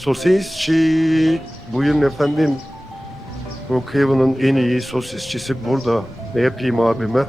Sosisçi. Buyurun efendim. Brookhaven'ın en iyi sosisçisi burada. Ne yapayım abime?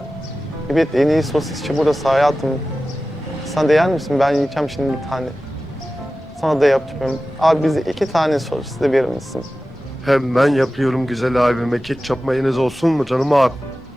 Evet en iyi sosisçi burası hayatım. Sen de yer misin? Ben yiyeceğim şimdi bir tane. Sana da yapacağım. Abi bize iki tane sosis de verir misin? Hemen yapıyorum güzel abime. Ketçap mayonez olsun mu canım abi?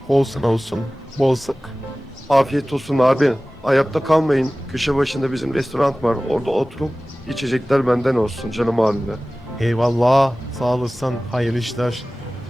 Olsun olsun. Bol sık. Afiyet olsun abi. Ayakta kalmayın. Köşe başında bizim restoran var. Orada oturup içecekler benden olsun canım abime. Eyvallah. Sağ olasın. Hayırlı işler.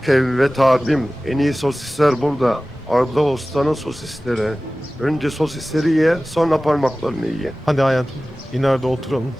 Evet abim. En iyi sosisler burada. Arda Usta'nın sosisleri. Önce sosisleri ye, sonra parmaklarını ye. Hadi hayatım. İneride oturalım.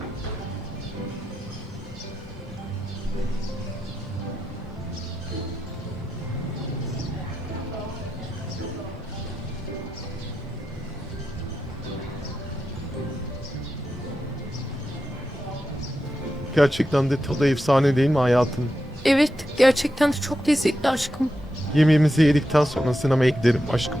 Gerçekten de tadı efsane değil mi hayatım? Evet, gerçekten de çok lezzetli aşkım. Yemeğimizi yedikten sonra sinemaya giderim aşkım.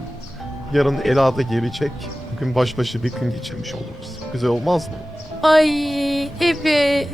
Yarın Ela da gelecek. Bugün baş başa bir gün geçirmiş oluruz. Güzel olmaz mı? Ay, evet.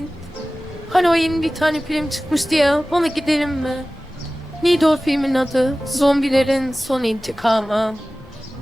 Yeni bir tane film çıkmıştı ya, ona gidelim mi? Neydi o filmin adı? Zombilerin son intikamı.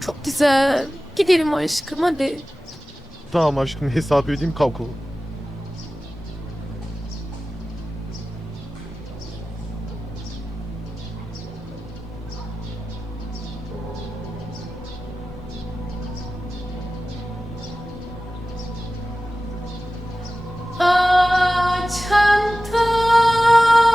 Çok güzel. Gidelim aşkım hadi. Tamam aşkım hesap ödeyeyim kalkalım.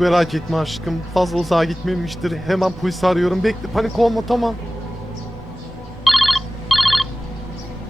Hiç merak etme aşkım. Fazla uzağa gitmemiştir. Hemen polisi arıyorum. Bekle panik olma tamam.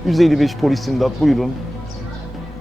155 polis imdat buyurun.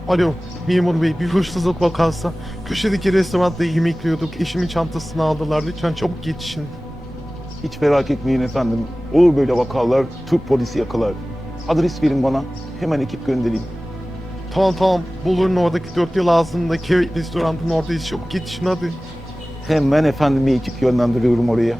Alo memur bey bir hırsızlık vakası. Köşedeki restoranda yemek yiyorduk. Eşimin çantasını aldılar. Lütfen çabuk yetişin. Hiç merak etmeyin efendim. Olur böyle vakalar Türk polisi yakalar. Adres verin bana. Hemen ekip göndereyim. Tamam tamam. Bulur'un oradaki dört yıl ağzındaki evet restoranın oradayız. Çabuk yetişin hadi. Hemen efendim bir ekip yönlendiriyorum oraya.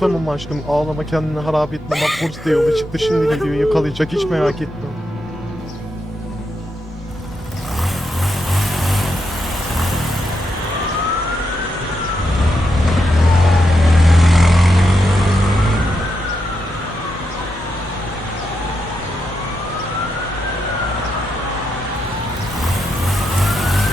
Tamam aşkım ağlama kendini harap etme. Bak polis de yola çıktı şimdi geliyor yakalayacak hiç merak etme.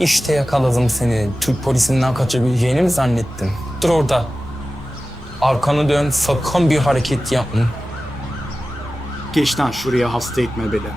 İşte yakaladım seni. Türk polisinden kaçabileceğini mi zannettin? Dur orada. Arkanı dön, sakın bir hareket yapma. Geç lan şuraya hasta etme beni.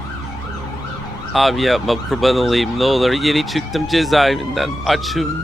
Abi yapma kurban olayım ne olur. Yeni çıktım cezaevinden. Açım.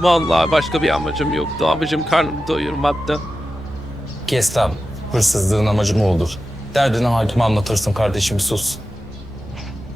Vallahi başka bir amacım yoktu. Amacım karnımı doyurmaktı. Kes lan. Hırsızlığın amacı mı olur? Derdini hakime anlatırsın kardeşim sus.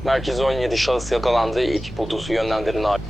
Merkez 17 şahıs yakalandı. Ekip otosu yönlendirin abi.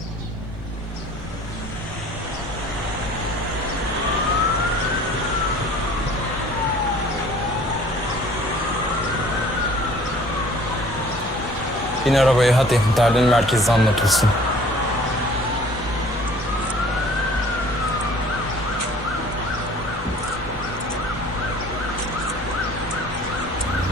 Bin arabaya hadi. Derdini merkezde anlatırsın.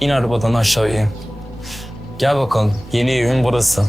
İn arabadan aşağıya. Gel bakalım. Yeni evin burası.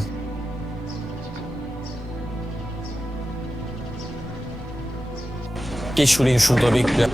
Geç şuraya şurada bekle.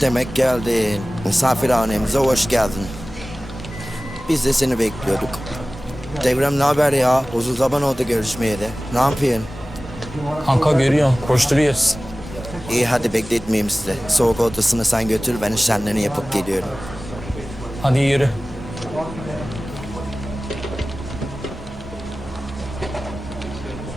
Demek geldin. Misafirhanemize hoş geldin. Biz de seni bekliyorduk. Devrem ne haber ya? Uzun zaman oldu görüşmeyeli. Ne yapıyorsun? Kanka görüyorsun. Koşturuyoruz. İyi hadi bekletmeyeyim size. Soğuk odasını sen götür ben işlemlerini yapıp geliyorum. Hadi yürü.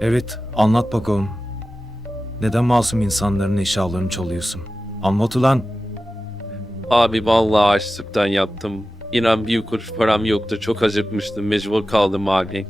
Evet, anlat bakalım. Neden masum insanların eşyalarını çalıyorsun? Anlat ulan. Abi vallahi açlıktan yattım. İnan bir kuruş param yoktu. Çok acıkmıştım. Mecbur kaldım abi.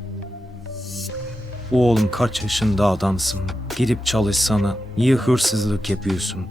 Oğlum kaç yaşında adamsın? Gidip çalışsana. Niye hırsızlık yapıyorsun?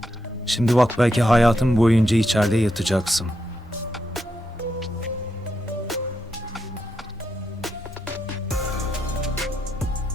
Şimdi bak belki hayatın boyunca içeride yatacaksın.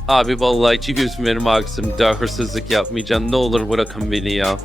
Abi vallahi iki gözüm verim aksın. Daha hırsızlık yapmayacağım. Ne olur bırakın beni ya.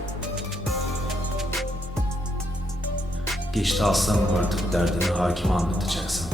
Geçti aslanım artık derdini hakime anlatacaksın.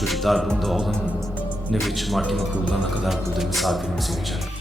Çocuklar bunda olun. Nöbetçi mahkeme kurulana kadar burada misafirimiz olacak.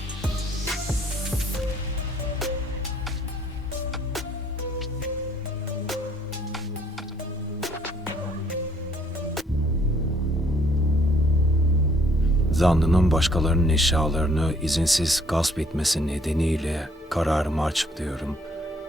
Zanlının başkalarının eşyalarını izinsiz gasp etmesi nedeniyle kararımı açıklıyorum.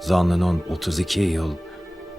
Zanlının 32 yıl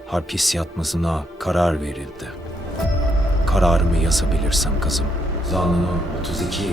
hapis yatmasına karar verildi. Kararımı yazabilirsin kızım. Zanlının 32 yıl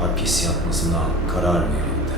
hapis yatmasına karar verildi.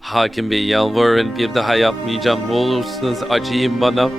Hakim Bey yalvarırım bir daha yapmayacağım. Ne olursunuz acıyın bana.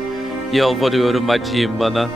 Yalvarıyorum acıyın bana.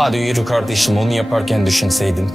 Hadi yürü kardeşim onu yaparken düşünseydin.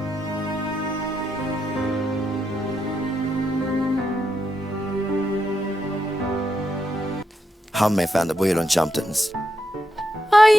Hanımefendi buyurun çantanız. Ay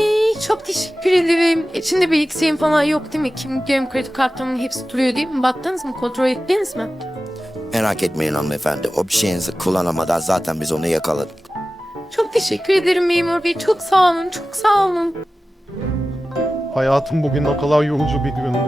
çok teşekkür ederim. İçinde bir eksiğim falan yok değil mi? Kimliklerim, kredi kartımın hepsi duruyor değil mi? Baktınız mı? Kontrol ettiniz mi? Merak etmeyin hanımefendi. O bir şeyinizi kullanamadan zaten biz onu yakaladık. Çok teşekkür ederim memur bey. Çok sağ olun, çok sağ olun. Hayatım bugün ne kadar yorucu bir gündü.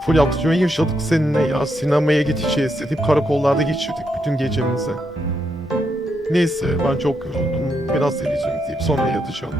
Full aksiyon yaşadık seninle ya. Sinemaya gideceğiz dedik. Karakollarda geçirdik bütün gecemizi. Neyse ben çok yoruldum. Biraz televizyon izleyip sonra yatacağım.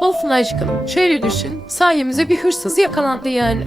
Olsun aşkım. Şöyle düşün. Sayemizde bir hırsız yakalandı yani.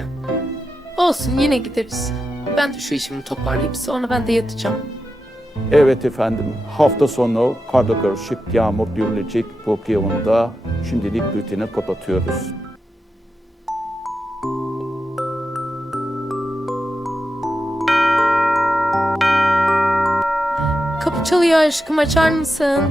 Olsun yine gideriz. Ben de şu işimi toparlayıp sonra ben de yatacağım. Evet efendim, hafta sonu karla karışık yağmur görülecek bu yılında şimdilik bülteni kapatıyoruz. Çalıyor aşkım açar mısın?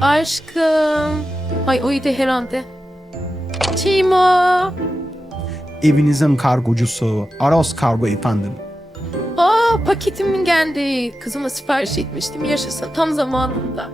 Aşkım. Ay uyudu herhalde. Timo. Evinizin kargocusu Aros Kargo efendim. Aa paketim geldi. Kızıma sipariş etmiştim. Yaşasın tam zamanında.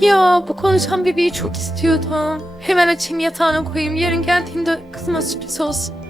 Ya bu konuşan bebeği çok istiyordum. Hemen açayım yatağına koyayım. Yarın geldiğinde kızıma sürpriz olsun.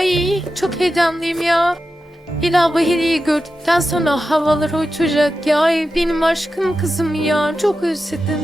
Ay çok heyecanlıyım ya. İlah bu hediyeyi gördükten sonra havalar uçacak ya. Ay benim aşkım kızım ya. Çok özledim.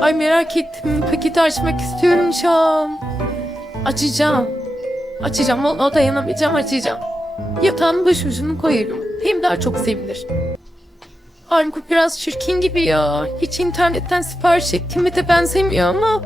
Ay merak ettim. Paketi açmak istiyorum şu an. Açacağım. Açacağım. O, o dayanamayacağım açacağım. Yatağın baş ucunu koyarım. Hem daha çok sevinir. Bu biraz çirkin gibi ya. Hiç internetten sipariş ettiğime de benzemiyor ama.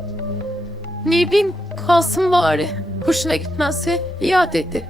Ne bileyim kalsın bari. Hoşuna gitmezse iade ederim.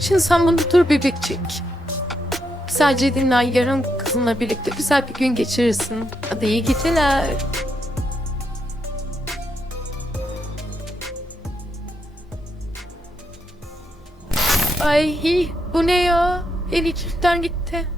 Şimdi sen bunu dur bebekçik. Sadece dinlen yarın kızınla birlikte güzel bir gün geçirirsin. Hadi iyi geceler. Ay bu ne ya? Elektrikten gitti.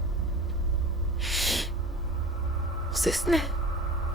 Bu ses ne?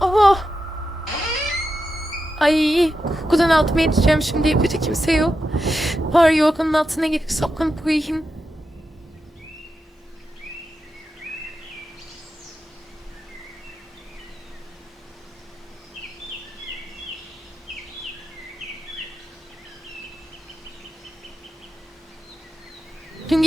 Aa! Ay kokudan altıma edeceğim şimdi evde kimse yok. Bari yorganın altına gelip saklanıp uyuyayım.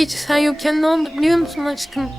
Gece sen yokken ne oldu biliyor musun aşkım?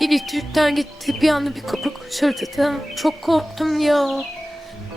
Elektrikler gitti bir anda bir kapı şırtıdı. Çok korktum ya.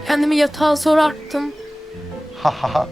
Kendimi yatağa zor attım. Ha ha ha.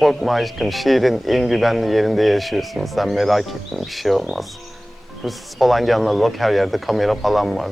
Korkma aşkım. Şiirin en güvenli yerinde yaşıyorsun. Sen merak etme bir şey olmaz. Hırsız falan gelmez. Bak her yerde kamera falan var.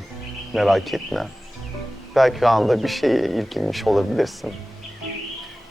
Merak etme. Belki o anda bir şeye ilgilenmiş olabilirsin.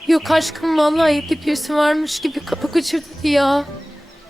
Yok aşkım vallahi evde birisi varmış gibi kapı kaçırdı ya.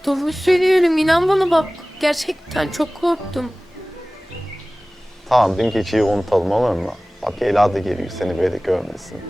Doğru söylüyorum inan bana bak. Gerçekten çok korktum. Tamam dün geceyi unutalım olur mu? Bak Ela da geliyor seni böyle görmesin.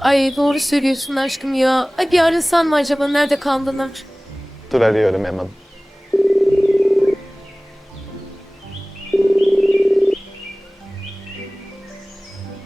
Ay doğru söylüyorsun aşkım ya. Ay bir arasan mı acaba nerede kaldılar? Dur arıyorum hemen.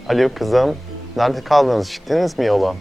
Alo kızım. Nerede kaldınız? Çıktınız mı yola?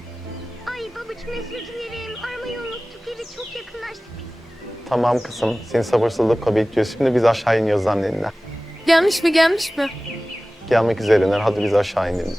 Tamam kızım. Seni sabırsızlıkla bekliyoruz. Şimdi biz aşağı iniyoruz annenle. Gelmiş mi gelmiş mi? Gelmek üzereler. Hadi biz aşağı inelim.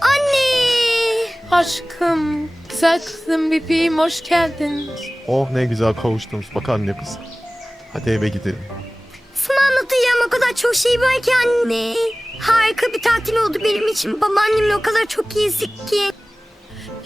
Anne! Aşkım, güzel kızım bebeğim hoş geldin. Oh ne güzel kavuştunuz. Bak anne kız. Hadi eve gidelim. Kadar çok şey var ki anne. Harika bir tatil oldu benim için. Babaannemle o kadar çok iyizik ki.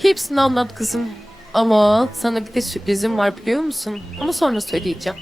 Hepsini anlat kızım. Ama sana bir de sürprizim var biliyor musun? Ama sonra söyleyeceğim.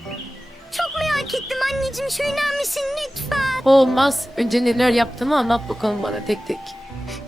Çok merak ettim anneciğim. Söyler misin lütfen? Olmaz. Önce neler yaptığını anlat bakalım bana tek tek.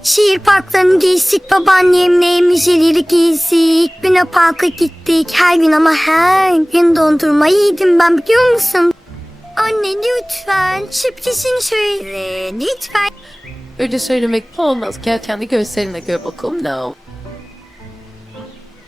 Şehir parklarını gezdik babaannemle, müzeleri gezdik, Luna Park'a gittik. Her gün ama her gün dondurma yedim ben biliyor musun? Anne lütfen sürprizini söyle lütfen. Öyle söylemek olmaz. Gel kendi gözlerine gör bakalım ne o.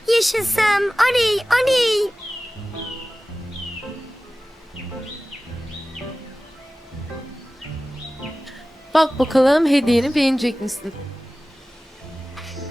Yaşasam arey arey. Bak bakalım hediyeni beğenecek misin?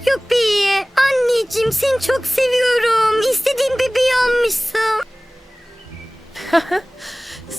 Yok be anneciğim seni çok seviyorum. İstediğim bebeği almışsın.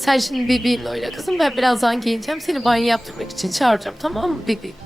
Sen şimdi bebeğinle oyna kızım. Ben birazdan geleceğim. Seni banyo yaptırmak için çağıracağım tamam mı bebeğim?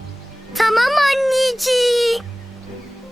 Tamam anneciğim.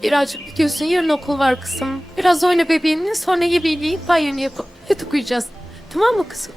Birazcık biliyorsun yarın okul var kızım. Biraz oyna bebeğinle sonra yemeğini yiyip banyonu yapıp yatıp uyuyacağız. Tamam mı kızım?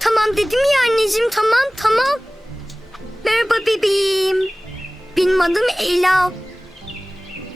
Tamam dedim ya anneciğim tamam tamam. Merhaba bebeğim. Benim adım Ela.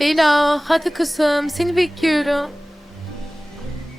Bela hadi kızım seni bekliyorum.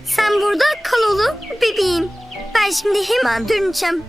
Sen burada kal oğlum bebeğim. Ben şimdi hemen döneceğim.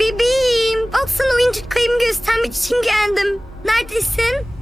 Bebeğim, bak sana oyuncaklarımı göstermek için geldim. Neredesin?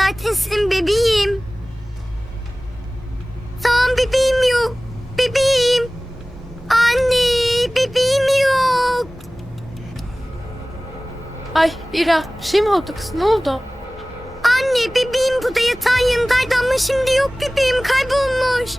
Neredesin bebeğim? Tamam bebeğim yok. Bebeğim. Anne, bebeğim yok. Ay Bira bir şey mi oldu kız ne oldu? Anne, bebeğim burada yatağın yanındaydı ama şimdi yok bebeğim kaybolmuş.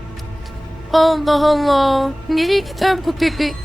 Allah Allah. Nereye gider bu bebek?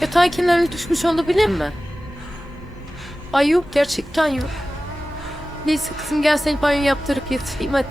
Yatağın kenarına düşmüş olabilir mi? Ay yok gerçekten yok. Neyse kızım gel seni banyo yaptırıp yatırayım hadi.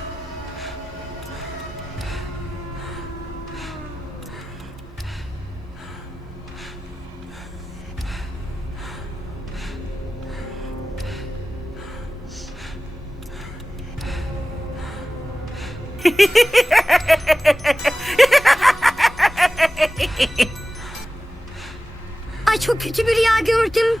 Ay çok kötü bir rüya gördüm.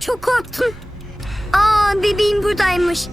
Çok korktum. Aa bebeğim buradaymış.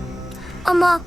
Ama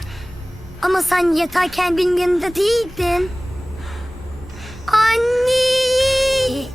ama sen yatarken benim yanında değildin. Anne.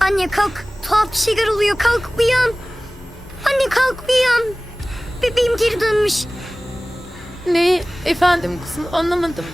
Anne kalk. Tuhaf bir şeyler oluyor. Kalk uyan. Anne kalk uyan. Bebeğim geri dönmüş. Ne efendim kızım anlamadım.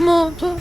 Ne oldu?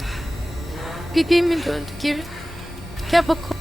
Bebeğim mi döndü geri? Gel bakalım.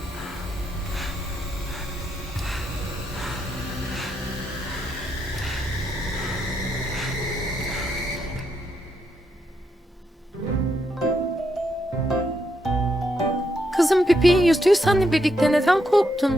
Kızım bebeğin yüzüğü seninle birlikte neden korktun?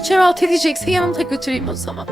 İçeri rahat edecekse yanımda götüreyim o zaman.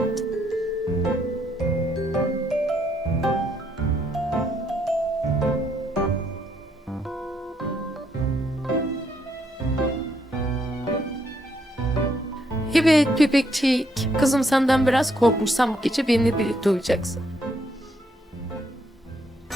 Evet bebekçik. Kızım senden biraz korkmuşsam gece benimle birlikte uyuyacaksın.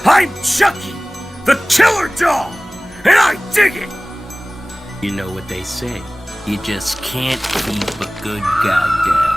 I'm Chucky, the killer doll, and I dig it! You know what they say. You just can't keep a good guy down.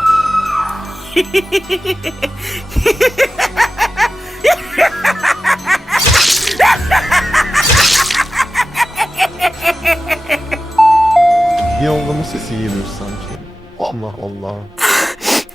Yavrumun sesi geliyor sanki. Allah Allah.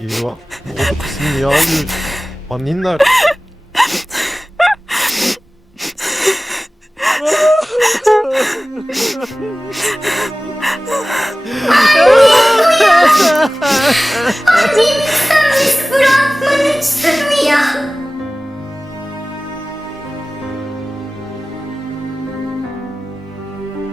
Eyvah. O da kızım niye ağlıyor? Annen nerede?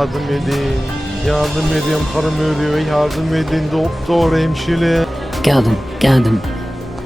Yardım edin. Yardım edin. Karım ölüyor. Yardım edin. Doktor, hemşire. Geldim, geldim.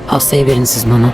Hastayı verin siz bana.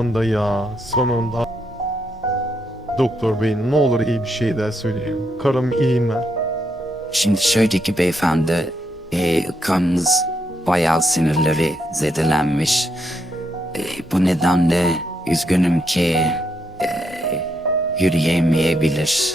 Sonunda ya. Sonunda. Doktor bey ne olur iyi bir şey daha söyleyin. Karım iyi mi? Şimdi şöyle ki beyefendi, e, kanınız bayağı sinirleri zedelenmiş. E, bu nedenle üzgünüm ki e, yürüyemeyebilir.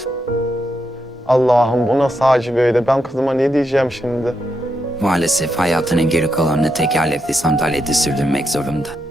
Allah'ım bu nasıl acı böyle? Ben kızıma ne diyeceğim şimdi? Maalesef hayatının geri kalanını tekerlekli sandalyede sürdürmek zorunda.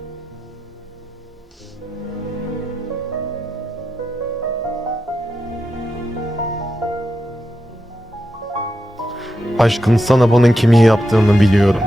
Aşkım sana bunun kimin yaptığını biliyorum.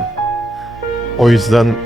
O yüzden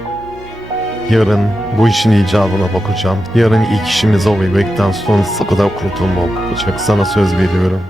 yarın bu işin icabına bakacağım. Yarın ilk işimiz o bebekten sonrası kadar kurtulmak olacak. Sana söz veriyorum.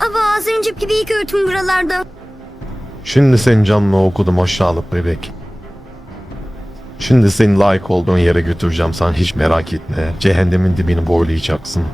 Ama az önce pibeyi gördüm buralarda. Şimdi senin canını okudum aşağılık bebek. Şimdi seni layık olduğun yere götüreceğim sen hiç merak etme. Cehennemin dibini boylayacaksın.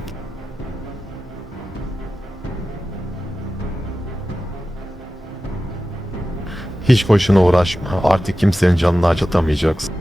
Hiç boşuna uğraşma. Artık kimsenin canını acıtamayacaksın.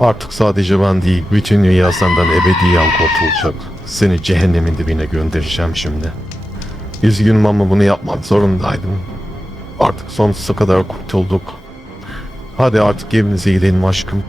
Artık sadece ben değil, bütün dünya senden ebediyen kurtulacak. Seni cehennemin dibine göndereceğim şimdi. Üzgünüm ama bunu yapmak zorundaydım. Artık sonsuza kadar kurtulduk. Hadi artık evinize gidelim aşkım.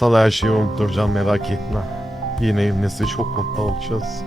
Sana her şeyi unutturacağım merak etme. Yine evinizde çok mutlu olacağız.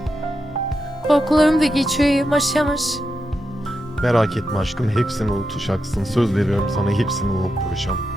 Korkularım da geçiyor yavaş yavaş. Merak etme aşkım hepsini unutacaksın. Söz veriyorum sana hepsini unutturacağım.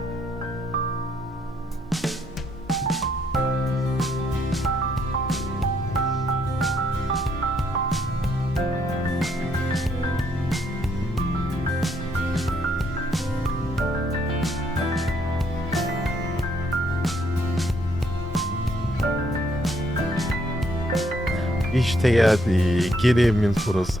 İşte geldik. Geri evimiz burası.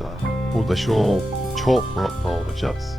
Burada çok, çok mutlu olacağız.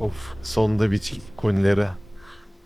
Of, sonunda bitik konilere.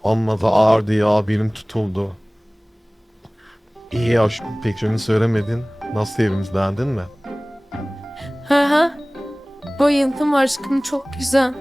Amma da ağırdı ya benim tutuldu. İyi aşkım fikrini söylemedin. Nasıl evimiz beğendin mi? Ha ha. Bayıldım aşkım çok güzel.